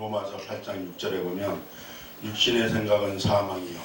로마서 8장 6절에 보면 육신의 생각은 사망이요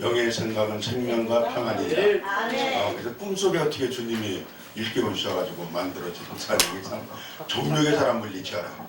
영의 생각은 생명과 평안이다. 아, 그래서 꿈속에 어떻게 주님이 일깨워 주셔가지고 만들어진 사람이 참 정력의 사람을 잃지하라.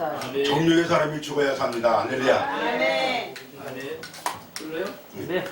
아멘. 정력의 사람이 죽어야 삽니다. 할렐루야. 아멘. 불러요? 네.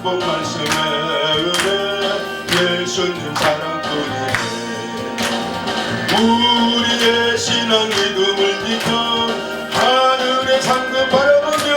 축복 말씀에 은혜 예수님 사랑뿐이네. 우리의 신앙 믿음을 지켜 하늘의 상급 바라보면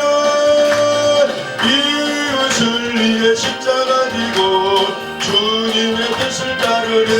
이웃을 위해 십자가 지고 주님의 뜻을 따르는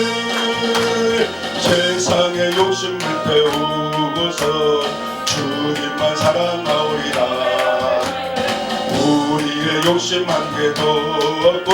세상의 욕심을 태우고서 주님만 사랑하오리라 욕심 한 개도 없고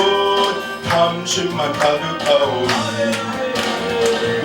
탐심만 가득하오니.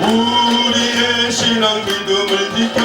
우리의 신앙 믿음을 지켜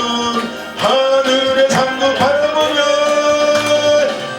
하늘의 상급 바라보면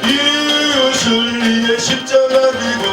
이웃을 위해 십자가 지고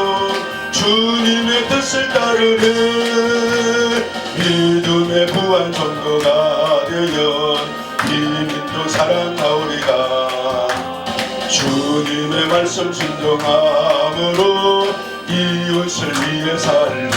주님의 뜻을 따르는 믿음의 부한 정도가 되면 이민도 사랑하오리라 주님의 말씀 순종함으로 이웃을 위해 살리.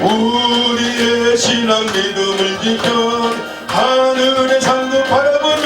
우리의 신앙 믿음을 지켜 하늘의 상급 바라보며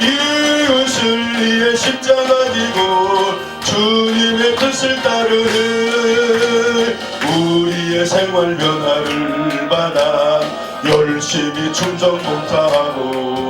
이웃을 위해 십자가 지고 주님의 뜻을 따르는 우리의 생활 변화를 받아 열심히 충성 봉사하고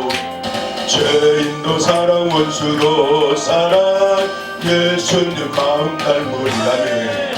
죄인도 사랑 원수도 사랑. 예수님 마음 닮으리라네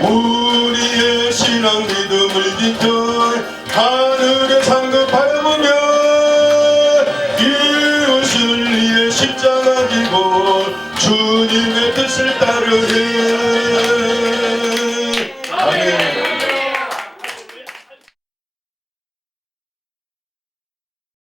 우리의 신앙 믿음을 지켜 하늘의 상급 바라보며 이웃을 위해 십자가 지고 주님의 뜻을 따르는